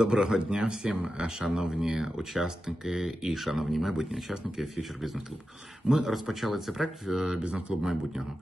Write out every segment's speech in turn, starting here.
Доброго дня всім, е, шановні учасники і шановні майбутні учасники Future Business Club. Ми розпочали цей проект Бізнес Клуб майбутнього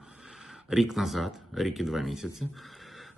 рік назад, рік і два місяці,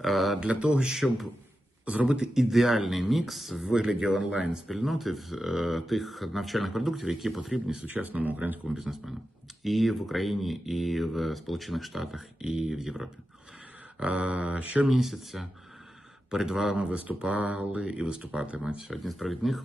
е, для того, щоб зробити ідеальний мікс в вигляді онлайн спільноти е, тих навчальних продуктів, які потрібні сучасному українському бізнесмену і в Україні, і в Сполучених Штатах, і в Європі. Щомісяця перед вами виступали і виступатимуть одні з провідних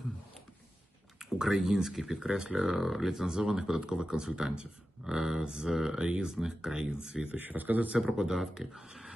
українських, підкреслюю, ліцензованих податкових консультантів е, з різних країн світу, що розказують все про податки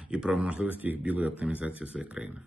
і про можливості їх білої оптимізації в своїх країнах.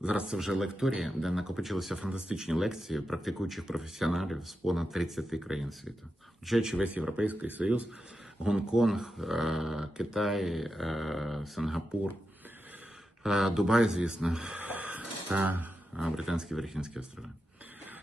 Зараз це вже лекторія, де накопичилися фантастичні лекції практикуючих професіоналів з понад 30 країн світу, включаючи весь Європейський Союз, Гонконг, е, Китай, е, Сингапур, Дубай, звісно, та е, Британські Верхівські острови.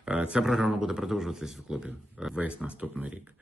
Е, Ця програма буде продовжуватися в клубі е, весь наступний рік.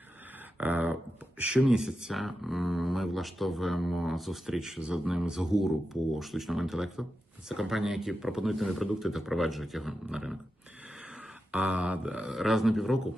Е, Щомісяця ми влаштовуємо зустріч з одним з гуру по штучному інтелекту. Це компанії, які пропонують нові продукти та впроваджують його на ринок. А е, раз на півроку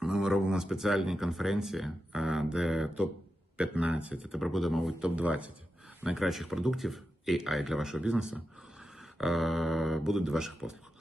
ми робимо спеціальні конференції, е, де топ-15, а тепер буде, мабуть, топ-20 найкращих продуктів AI для вашого бізнесу е, будуть до ваших послуг.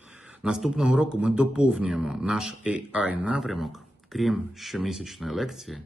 Наступного року ми доповнюємо наш AI напрямок, крім щомісячної лекції,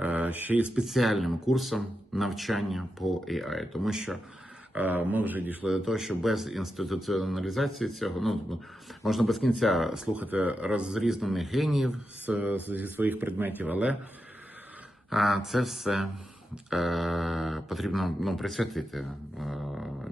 е, ще й спеціальним курсом навчання по AI, тому що е, ми вже дійшли до того, що без інституціоналізації цього ну можна без кінця слухати розрізнених геніїв зі своїх предметів, але це все потрібно ну, присвятити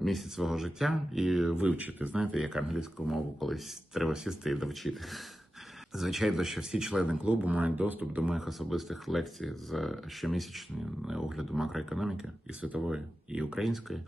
місяць свого життя і вивчити. Знаєте, як англійську мову колись треба сісти і довчити. Звичайно, що всі члени клубу мають доступ до моїх особистих лекцій з щомісячного огляду макроекономіки і світової, і української,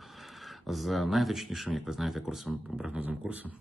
з найточнішим, як ви знаєте, курсом прогнозом курсу.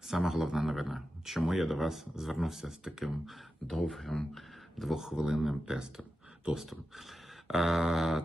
Сама головна новина, чому я до вас звернувся з таким довгим двоххвилинним тестом тостом.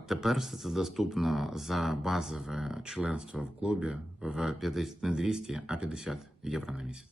Тепер все це доступно за базове членство в клубі в 50, не 200, а 50 євро на місяць.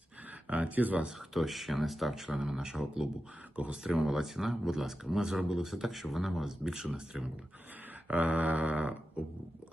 Ті з вас, хто ще не став членами нашого клубу, кого стримувала ціна, будь ласка, ми зробили все так, щоб вона вас більше не стримувала.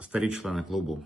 Старі члени клубу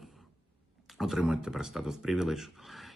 отримують тепер статус привіледж,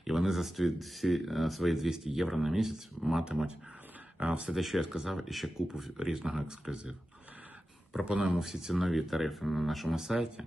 і вони за е, свої 200 євро на місяць матимуть все те, що я сказав, і ще купу різного ексклюзиву. Пропонуємо всі ці нові тарифи на нашому сайті.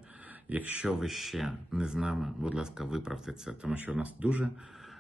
Якщо ви ще не з нами, будь ласка, виправте це, тому що у нас дуже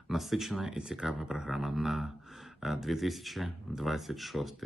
насичена і цікава програма на е, 2026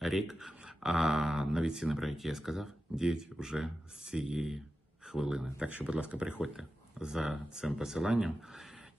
рік. А нові ціни, про які я сказав, діють уже з цієї хвилини. Так що, будь ласка, приходьте за цим посиланням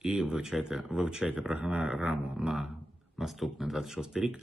і вивчайте, вивчайте програму на наступний 26 рік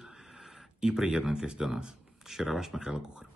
і приєднуйтесь до нас. Щиро ваш Михайло Кухар.